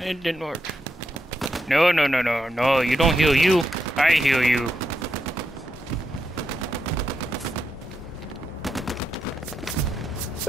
It didn't work. No, no, no, no, no. You don't heal you. I heal you.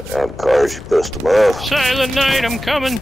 Damn Krauts, you pissed them off. Silent night, I'm coming.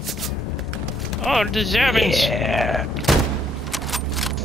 Oh, the Zavins. Yeah.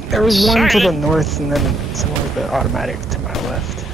There was one to the north and then some of the automatic to my left.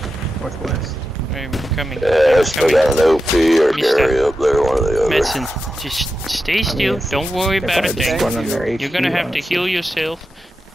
Northwest. I'm coming. Yeah, I I'm still coming. got an OP or Mister. Gary up there, one or the other. Medicine. Just stay still. it's- Don't worry about a thing. You're gonna have to heal yourself.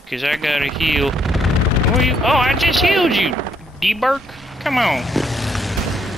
Cause I gotta heal. Where you? Oh, I just healed you. D-Burk. Come on.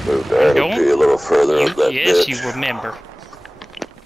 Move that Don't- OP a little further You, up that yes, bitch. you remember.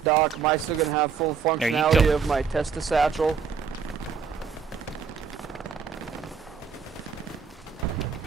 Doc, am I still gonna have full functionality of my Testa satchel?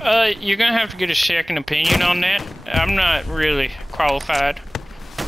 Uh, you're gonna have to get a second opinion on that. I'm not really qualified.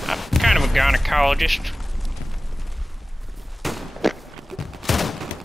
I'm kind of a gynecologist.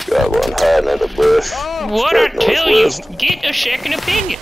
Got one hiding in the bush. What I Straight tell you, get a second opinion.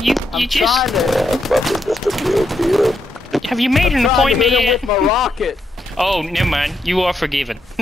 You, I'm you just trying to, Yeah, fucking just a POP up. have you made an trying to appointment hit him yet? with my rocket. Oh, never mind. You are forgiven.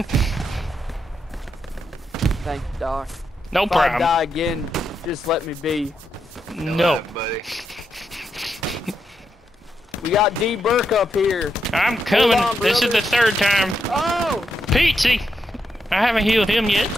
Thank you, Doc. no If I problem. die again, just let me be. No, buddy. We got D Burke up here. I'm coming. on, this is the third time. Oh! Peachy, I haven't healed him yet.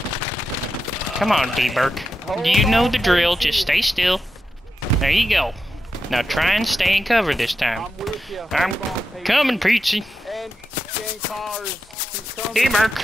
Come on, D Burke. Do you know the drill? Just stay still. There you go. Now try and stay in cover this time. I'm with you. I'm on, Pete. coming, Peachy. And Jane Cars. He's coming. D Burke,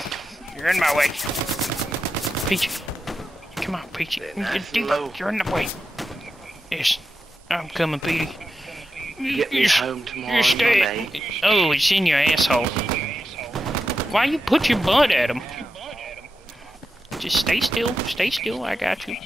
you're in my way. Peachy, come on, Peachy. Nice D low. Burke, you're in the way. Yes, I'm coming, Petey. Get me You s- home tomorrow You stay. Oh, it's in your asshole. Why you put your butt at him? Just stay still. Stay still. I got you.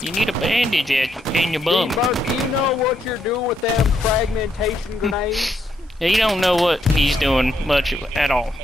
You need a bandage at, in your D bum. Do you know what you're doing with them fragmentation hmm. grenades? He don't know what he's doing much at all.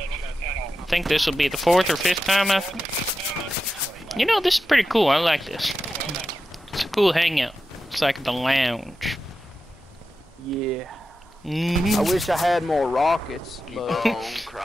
I think this will be the fourth or fifth time I've... You know, this is pretty cool. I like this. It's a cool hangout. It's like the lounge. Yeah. hmm I wish I had more rockets, but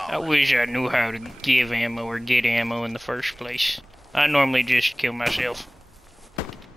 I wish I knew how to give ammo or get ammo in the first place. I normally just kill myself.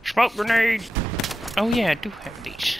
Smoke grenade! Oh yeah, I do have these.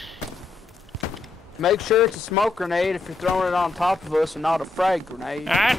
make sure it's a smoke grenade if you're throwing it on top of us and not a frag grenade. I...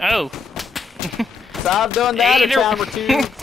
Oh. So I've done that Either- a time or two.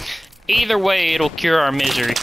Either way, it'll cure our misery.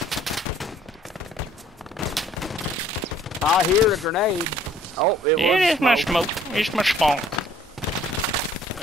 I hear a grenade. Oh, it was It is my smoke. smoke. It's my spunk.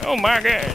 Oh my god.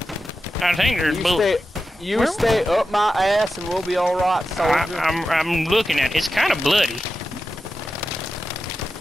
I think there's You bullets. stay, you Where- stay up my ass and we'll be all right, I, soldier. I'm, I'm looking at it. It's kind of bloody.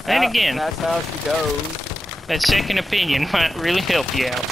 That- again, that's how she goes. that second opinion might really help you out.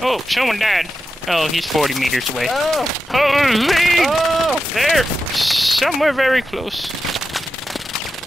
Oh, someone died. Oh, he's 40 meters away. Oh, Holy! oh! There! Somewhere very close.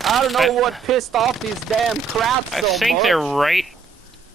I don't know I- what pissed off these damn Krauts I so think much. they're right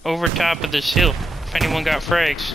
over top of this hill. If anyone got frags.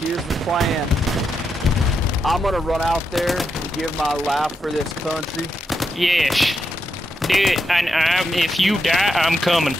Here's the plan. I'm gonna run out there and give my life for this country. Yes. Do it. And I'm, if you die, I'm coming.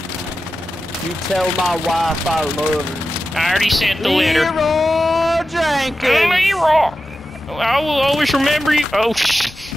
You tell my wife I love her. I already sent the letter. Leroy Jenkins! Leroy! I will always remember you. Oh, sh.